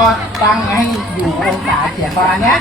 ก็ตั้งให้อยู่องศาเฉียงประมาณเนี้ย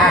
อะ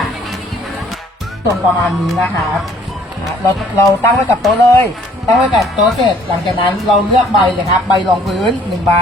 ตรงประมาณนี้นะครับอะเราเราตั้งไว้กับโต๊ะเลย ตั้งไว้กับโต๊ะเสร็จหลังจากนั้นเราเลือกใบเลยครับ ใบรองพื้นหนึ่งใบ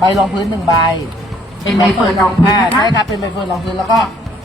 ใบรองพื้นหนึ่งใบ เป็นใบเฟิร์นรองพื้นอ่านะคะใช่ครับเป็นใบเฟิร์นรองพื้นแล้วก็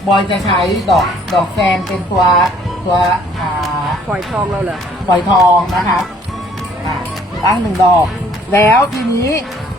บอยจะใช้ดอกดอกแซนเป็นตัวตัวอ่าปล่อยทองเราเหรอ ฝอยทองนะครับอ่าตั้งหนึ่งดอก แล้วทีนี้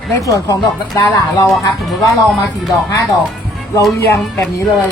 ในส่วนของดอกดาราเราอะครับสมมติว่าเรามาสี่ดอกห้าดอก เราเรียงแบบนี้เลย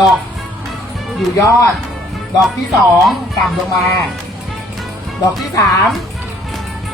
ดอกอยู่ยอด ดอกที่สองต่ำลงมา ดอกที่สาม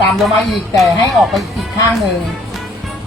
ต่ำลงมาอีกแต่ให้ออกไปอีกข้างหนึ่ง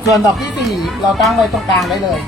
ส่วนดอกที่สี่เราตั้งไว้ตรงกลางได้เลย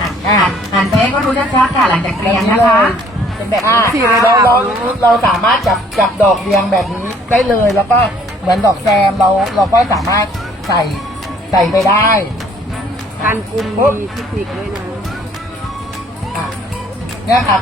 อะอ่านอ่านเป๊ก็รู้ชัดๆค่ะหลังจากเรียงนะคะเป็นแบบนี้สี่เราเราเราสามารถจับจับดอกเรียงแบบนี้ได้เลย แล้วก็เหมือนดอกแซมเราเราก็สามารถใส่ ใส่ไปได้การกลุ่มมีเทคนิคด้วยนะอะเนี่ยครับ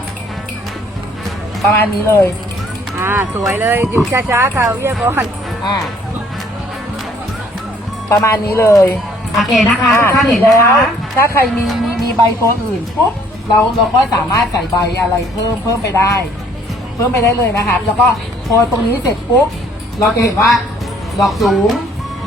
ประมาณนี้เลย อ่า สวยเลยอยู่ช้าๆค่ะวิทยากรอ่าประมาณนี้เลยโอเคนะคะทุกอะท่านเห็นแล้นะวคะถ้าใครมีมีมีใบตัวอื่นปุ๊บเราเราก็สามารถใส่ใบอะไรเพิ่มเพิ่มไปได้ เพิ่มไปได้เลยนะครับ แล้วก็พอตรงนี้เสร็จปุ๊บเราจะเห็นว่าดอกสูง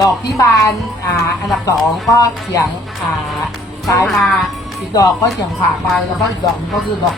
ดอกที่บานอ่าอันดับสองก็เฉียงอ่าซ้ายมาอีกดอกก็เฉียงขวาไปแล้วก็อีกดอกหนึ่งก็คือดอก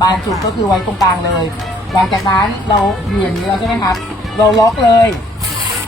บานสุดก็คือไว้ตรงกลางเลย หลังจากนั้นเราอยู่อย่างนี้แล้วใช่ไหมครับ เราล็อกเลย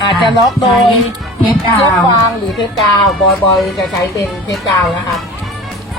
อาจจะล็อกโดยเทปกาเชือกวฟางหรือเทปกาวบอยบอยจะใช้เป็นเทปกาวนะครับ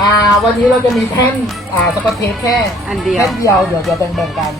อ่าวันนี้เราจะมีแท่นอ่าสกอตเทปแค่อันเดียวแท่นเดียวเดี๋ยวเดี๋ยวแบ่งๆกัน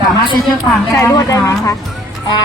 สามารถใช้เชือกฟางใช้ลวดได้ไหมคะอ่า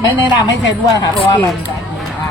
ไม่แนะนำให้ใช้ด้วยครับเพราะว่ามันอ่า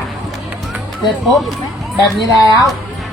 เสร็จปุ๊บแบบนี้แล้ว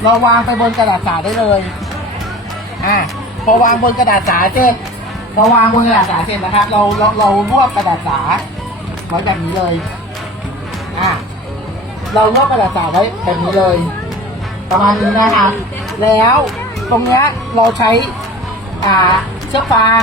เราวางไปบนกระดาษสาได้เลยอ่าพอวางบนกระดาษสาเสร็จพอวางบนกระดาษสาเสร็จนะครับเราเราเรารวบกระดาษสาไว้แบบนี้เลยอ่าเรารวบกระดาษสาไว้แบบนี้เลย ประมาณนี้นะครับแล้วตรงเนี้ยเราใช้อ่าเชือกฟาง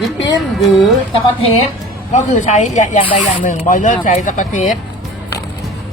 ลิปปิ้นหรือสกอตเทป ก็คือใช้อย่างอย่างใดอย่างหนึ่งบอยเลอร์ใช้สกอตเทป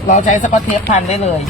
เราใช้สกอตเทปพันได้เลย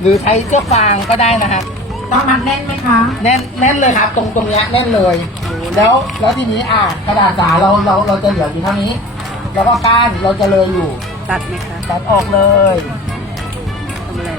หรือใช้เชือกฟางก็ได้นะครับ ต้องมัดแน่นไหมคะ แน่นแน่นเลยครับ ตรงตรงเนี้ยแน่นเลย แล้วแล้วทีนี้อ่ากระดาษสาเราเราเราจะเหลืออยู่เท่านี้ แล้วก็ก้านเราจะเลยอยู่ตัดไหมคะตัดออกเลยทำอะไร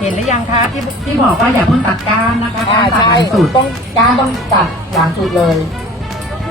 เห็นหรือยังคะที่ที่บอกว่าอย่าเพิ่งตัดก้านนะคะอ่าการตัดใช่หลังสุดต้องก้านต้องตัดหลังสุดเลย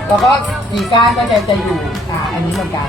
แล้วก็กี่ก้านก็จะจะอยู่อ่าอันนี้เหมือนกัน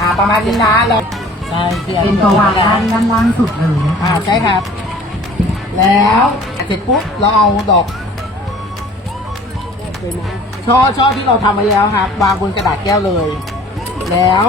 อ่าประมาณนี้นะแล้วใช่เพียงเป็นตัววางด้านด้านล่างสุดเลยนะคะอ่าใช่ครับ แล้วเสร็จปุ๊บเราเอาดอกเลยนะช่อช่อที่เราทำไว้แล้วครับวางบนกระดาษแก้วเลย แล้ว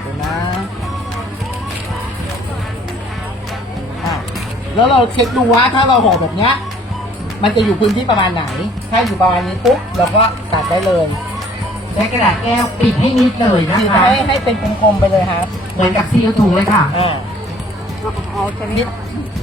เดี๋ยวนะอะแล้วเราเช็คดูว่าถ้าเราห่อแบบเนี้ย มันจะอยู่พื้นที่ประมาณไหน ถ้าอยู่ประมาณนี้ปุ๊บเราก็ตัดได้เลยใช้กระดาษแก้วปิดให้มิดเลยนะคือคะ ให้ให้เป็นกลมๆไปเลยครับเหมือนกับซีอิ๊วถุงเลยค่ะ อ่าเอาใช่ไหมนิด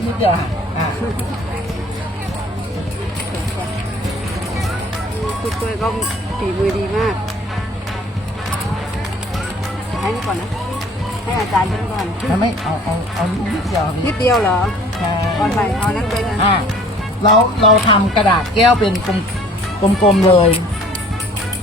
นิดเดียวค่ะอ่าทุกคนก็ฝีมือดีมากให้นี่ก่อนนะ ให้อาจารย์เล่นก่อน ถ้าไม่เอาเอาเอานิดเดียวนิดเดียวเหรอ ใช่ก่อนใหม่เอานั่นไปนะ อ่า เราเราทำกระดาษแก้วเป็นกลมกลมๆเลย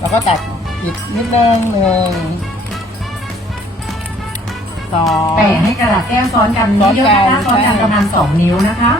แล้วก็ตัดอีกนิดนึงหนึ่งสอง แปะให้กระดาษแก้วซ้อนกันซ้อนเยกัอะนๆนะซ้อนกันประมาณสองนิ้วนะคะ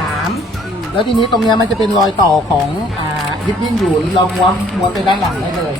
สามแล้วทีนี้ตรงเนี้ยมันจะเป็นรอยต่อของอ่าดิบบิ้นอยู่เราม้วนม้วนไปด้านหลังได้เลย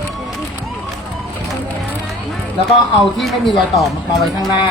แล้วก็เอาที่ไม่มีรอยต่อมาไว้ข้างหน้า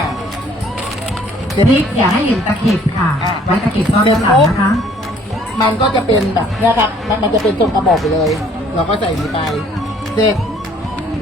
นี่อย่าให้เห็นตะเข็บค่ะอะไว้ตะเข็บซ่อนด้านหลังนะคะ มันก็จะเป็นแบบเนี้ยครับ มันมันจะเป็นทรงกระบอกไปเลย เราก็ใส่นี้ไป เสร็จ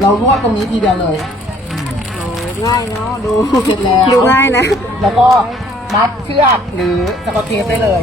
เรารวบตรงนี้ทีเดียวเลยโอ้ง่ายเนาะดูเสร็จแล้วดูง่ายนะ แล้วก็มัดเชือกหรือสกอตเทปได้เลย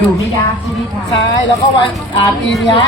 ดูไม่ยากใช่ไหมคะใช่แล้วก็วันอ่าปีเนี้ย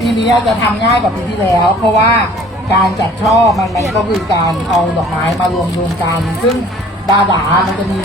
ปีเนี้ยจะทำง่ายกว่าปีที่แล้ว เพราะว่าการจัดช่อมันมันก็คือการเอาดอกไม้มารวมรวมกัน ซึ่ง ดาดามันจะมี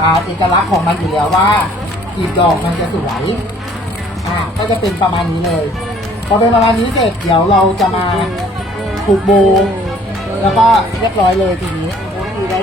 อ่าเอกลักษณ์ของมันอยู่แล้วว่ากีบดอกมันจะสวยอ่าก็จะเป็นประมาณนี้เลย พอเป็นประมาณนี้เสร็จเดี๋ยวเราจะมาผูกโบ แล้วก็เรียบร้อยเลยทีนี้โอ้ดีเลย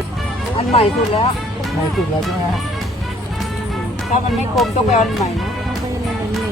อันใหม่สุดแล้วในสุดแล้วใช่ไหมฮะถ้ามันไม่คมต้องไปเอาอันใหม่นะ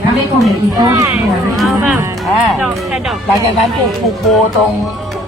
ถ้าไม่คงเหลืออีกโต้อีกตัวนะเอาแบบอ่าดอกแค่ดอกหลังจากนั้นปลูกปลูกโบตรง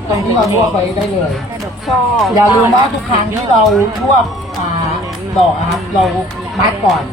ตรงที่เราลวกไปได้เลยช อบอย่าลืมว่าทุกครั้งที่เราลวกอ่าดอกอะครับ เรามัดก่อน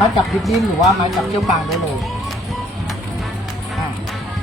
มัดกับริบบิ้นหรือว่ามัดกับเชือกฟางได้เลยอ่า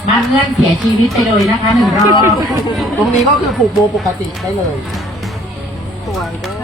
บ้านเพื่อนเสียชีวิตไปเลยนะคะหนึ่งรอบตรงนี้ก็คือผูกโบปกติได้เลย สวยเด้อ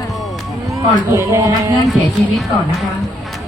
ก่อนปลูกโบนะเพื่อนเสียชีวิตก่อนนะคะ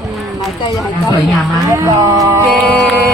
อืมหายใจอย่าหายใจสวยงามมากเรียบร้อเย้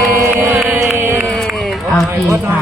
ยโอเคค่ะ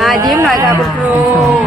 อ่ายิ้มหน่อยค่ะคุณครูอ่าที่หลบ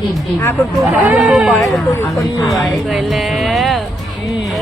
ให้นะคะจะได้เด่นๆอ่าคุณครูขอให้คุณครูขอให้คุณครูอยู่คนสวยสวยแล้ว เออ